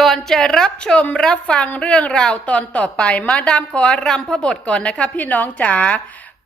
ก่อนจะรับชมรับฟังเรื่องราวตอนต่อไป มาดามขอรำพระบทก่อนนะคะ พี่น้องจ๋า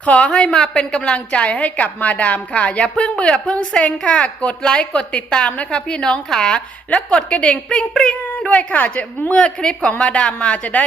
ขอให้มาเป็นกำลังใจให้กับมาดามค่ะ อย่าเพิ่งเบื่อเพิ่งเซ็งค่ะ กดไลค์กดติดตามนะคะ พี่น้องค่ะ และกดกระดิ่งปริ้งปริ้งด้วยค่ะจะเมื่อคลิปของมาดามมาจะได้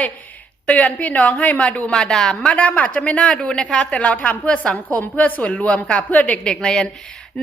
เตือนพี่น้องให้มาดูมาดามมาดามอาจจะไม่น่าดูนะคะ แต่เราทำเพื่อสังคมเพื่อส่วนรวมค่ะ เพื่อเด็กๆใน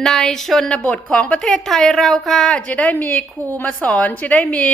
ในชนบทของประเทศไทยเราค่ะ จะได้มีครูมาสอนจะได้มี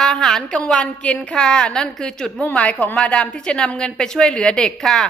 อาหารกลางวันกินค่ะ นั่นคือจุดมุ่งหมายของมาดามที่จะนำเงินไปช่วยเหลือเด็กค่ะ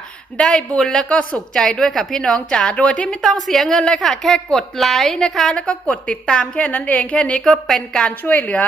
ได้บุญแล้วก็สุขใจด้วยค่ะพี่น้องจ๋าโดยที่ไม่ต้องเสียเงินเลยค่ะ แค่กดไลค์นะคะ แล้วก็กดติดตามแค่นั้นเองแค่นี้ก็เป็นการช่วยเหลือ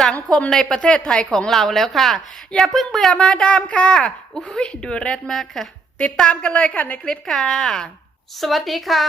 สังคมในประเทศไทยของเราแล้วค่ะ อย่าเพิ่งเบื่อมาดามค่ะอุ้ยดูแรดมากค่ะ ติดตามกันเลยค่ะในคลิปค่ะ สวัสดีค่ะ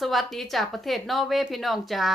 สวัสดีจากประเทศนอร์เวย์พี่น้องจ๋า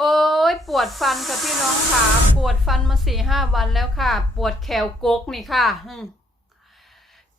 โอ้ยปวดฟันค่ะพี่น้องค่ะ ปวดฟันมาสี่ห้าวันแล้วค่ะ ปวดแขวกกนี่ค่ะอืม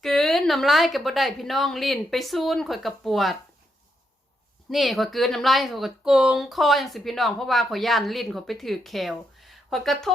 กลืนน้ำลายกับบ่ได้พี่น้องลิ้นไปซูนข่อยกับปวด นี่ข่อยกืนน้ำลายข่อยก็โกงคออย่างสิพี่น้องเพราะว่าข่อยย่านลิ้นข่อยไปถือแขวข่อยก็ท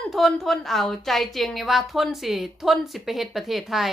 นทนทนเอาใจจริงนี่ว่าทนสิทนสิไปเฮ็ดประเทศไทย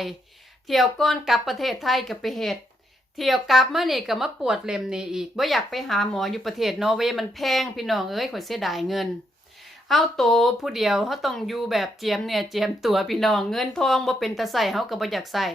เที่ยวก้อนกลับประเทศไทยก็ไปเฮ็ด เที่ยวกลับมานี่ก็มาปวดเล็มนี่อีกบ่อยากไปหาหมออยู่ประเทศนอร์เวย์มันแพงพี่น้องเอ้ยข่อยเสียดายเงินเฮาโตผู้เดียวเฮาต้องอยู่แบบเจียมเนี่ยเจียมตัวพี่น้องเงินทองบ่เป็นตาใส่เฮาก็บ่อยากใส่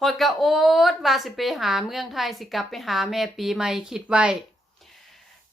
ฮอยก็โอ๊ตว่าสิไปหาเมืองไทยสิกลับไปหาแม่ปีใหม่คิดไว้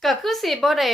ก็คือสิบ่ได้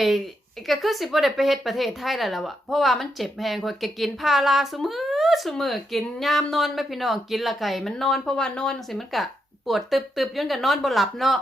ก็คือสิบ่ได้ไปเฮ็ดประเทศไทยแล้วล่ะวะเพราะว่ามันเจ็บแฮงข่อยก็กินพาราซุมือซุมือกินยามนอนแม่พี่น้องกินละไก่มันนอนเพราะว่านอนจังซี่มันก็ ปวดตึบๆย้อนก็นอนบ่หลับเนาะ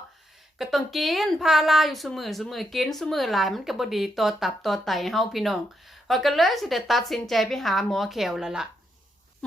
ก็ต้องกินพาราอยู่ซุมื้อซุมื้อกินซุมื้อหลายมันก็บ่ดีต่อตับต่อไตเฮาพี่น้องข่อยก็เลยสิได้ตัดสินใจไปหาหมอแขวแล้วล่ะ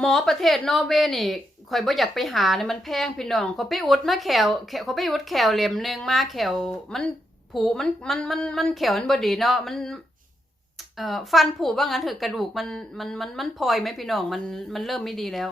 หมอประเทศนอร์เวย์นี่ข่อยบ่อยากไปหาเนี่ยมันแพงพี่น้องเขาไปอุดมาแขวเขาไปอุดแขวเหลี่ยมหนึงมาแขวมันผุมัน มัน มัน มันแขวมันบ่ดีเนาะ มัน เอ่อ ฟันผุว่างั้นเถอะกระดูกมัน มัน มัน มันพลอยไหมพี่น้อง มัน มันเริ่มไม่ดีแล้ว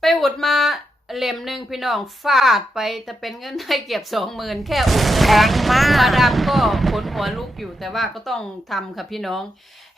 ไปอุดมา เหลี่ยมหนึ่งพี่น้องฟาดไปแต่เป็นเงินให้เก็บสองหมื่นแค่อุดแพงมากมาดามก็ขนหัวลุกอยู่แต่ว่าก็ต้องทำค่ะพี่น้อง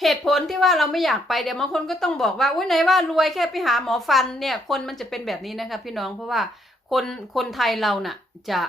เหตุผลที่ว่าเราไม่อยากไปเดี๋ยวบางคนก็ต้องบอกว่าอุ้ยไหนว่ารวยแค่ไปหาหมอฟันเนี่ยคนมันจะเป็นแบบนี้นะคะพี่น้องเพราะว่าคนคนไทยเราน่ะจะ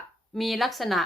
มีลักษณะ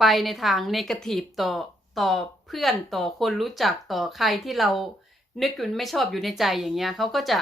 ไปในทางเนกาทีฟต่อต่อเพื่อนต่อคนรู้จักต่อใครที่เรานึกอยู่ไม่ชอบอยู่ในใจอย่างเงี้ยเขาก็จะ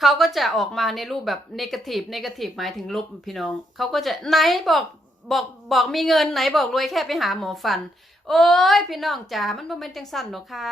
เขาก็จะออกมาในรูปแบบเนกาทีฟเนกาทีฟหมายถึงลบพี่น้อง เขาก็จะไหนบอกบอกบอกมีเงินไหนบอกรวยแค่ไปหาหมอฟัน โอ้ยพี่น้องจ๋ามันบ่แม่นจังสั่นหรอกค่ะ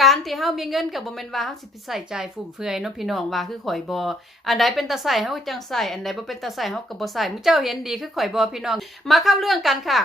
การที่เฮามีเงินกับบ่แม่นว่าเฮาสิไปใส่ใจฟุ่มเฟือยเนาะพี่น้องว่าคือข่อยบ่อันใดเป็นตาใส่เฮาจังใส่อันใดบ่เป็นตาใส่เฮาก็บ่ใส่มื้อเจ้าเห็นดีคือข่อยบ่พี่น้อง มาเข้าเรื่องกันค่ะ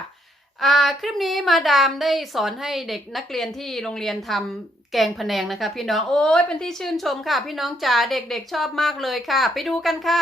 คลิปนี้มาดามได้สอนให้เด็กนักเรียนที่โรงเรียนทำแกงพะแนงนะคะ พี่น้องโอ้ยเป็นที่ชื่นชมค่ะ พี่น้องจ๋าเด็กๆชอบมากเลยค่ะ ไปดูกันค่ะ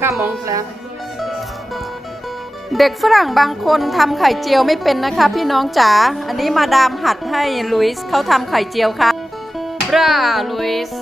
ค่ะมองแล้วเด็กฝรั่งบางคนทำไข่เจียวไม่เป็นนะคะ พี่น้องจ๋าอันนี้มาดามหัดให้ลุยส์เขาทำไข่เจียวค่ะบราลุยส์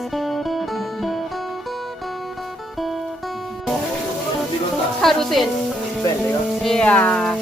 ค่ะดูสิ Ja,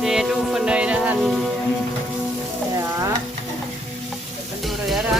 det är du förnöjd här nu? Ja. Kan du röra?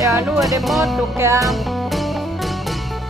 Ja, nu är det mat, Luca.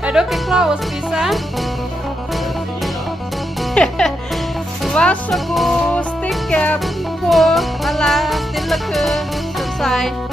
Är du klar att spisa? Varsågod, sticka på alla stilla som säger.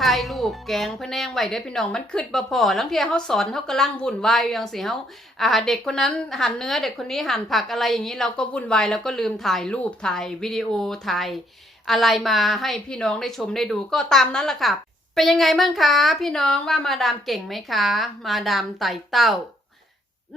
ถ่ายรูปแกงพะแนงไว้เด้อพี่น้องมันคิดบ่พอลังเที่ยเฮาสอนเฮากำลังวุ่นวายอยู่จังซี่เฮาอ่าเด็กคนนั้นหั่นเนื้อเด็กคนนี้หั่นผักอะไรอย่างนี้เราก็วุ่นวายแล้วก็ลืมถ่ายรูปถ่ายวิดีโอถ่ายอะไรมาให้พี่น้องได้ชมได้ดูก็ตามนั้นละค่ะ เป็นยังไงบ้างคะพี่น้องว่ามาดามเก่งไหมคะ มาดามไต่เต้า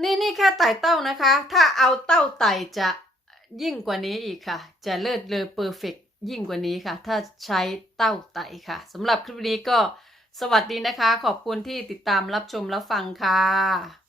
นี่นี่แค่ไต่เต้านะคะ ถ้าเอาเต้าไต่จะยิ่งกว่านี้อีกค่ะ จะเลิศเลอเพอร์เฟก ยิ่งกว่านี้ค่ะ ถ้าใช้เต้าไต่ค่ะสำหรับคลิปนี้ก็สวัสดีนะคะ ขอบคุณที่ติดตามรับชมรับฟังค่ะ